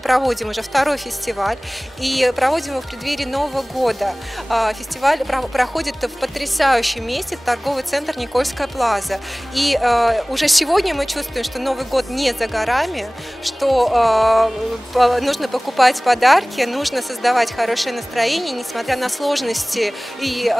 проводим уже второй фестиваль, и проводим его в преддверии Нового года. А, Фестиваль про- проходит в потрясающем месте, торговый центр Никольская Плаза. И э, уже сегодня мы чувствуем, что Новый год не за горами, что по- нужно покупать подарки, нужно создавать хорошее настроение, несмотря на сложности и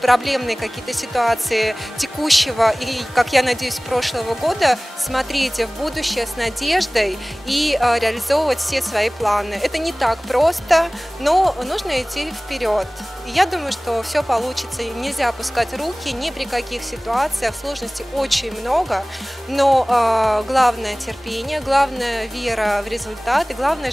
проблемные какие-то ситуации текущего и, как я надеюсь, прошлого года, смотреть в будущее с надеждой и реализовывать все свои планы. Это не так просто, но нужно идти вперед. Я думаю, что все получится. Нельзя опускать руки ни при каких ситуациях. Сложностей очень много, но э, главное терпение, главное вера в результат и главное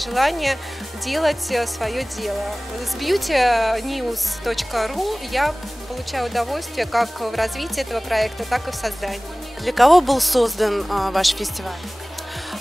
желание делать свое дело. С beautynews.ru я получаю удовольствие как в развитии этого проекта, так и в создании. Для кого был создан а, ваш фестиваль?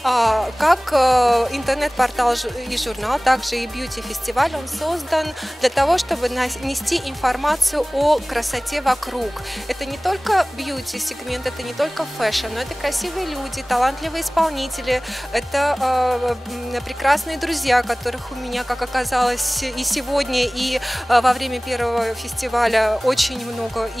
А, Как э, интернет-портал и журнал, также и beauty-фестиваль, он создан для того, чтобы нести информацию о красоте вокруг. Это не только beauty-сегмент, это не только fashion, но это красивые люди, талантливые исполнители, это э, прекрасные друзья, которых у меня, как оказалось, и сегодня, и э, во время первого фестиваля очень много. И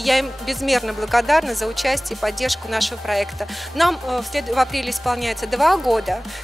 я им безмерно благодарна за участие и поддержку нашего проекта. Нам в апреле исполняется два года,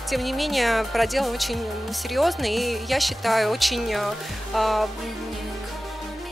тем не менее проделан очень серьезный и, я считаю, очень м,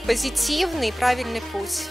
позитивный и правильный путь.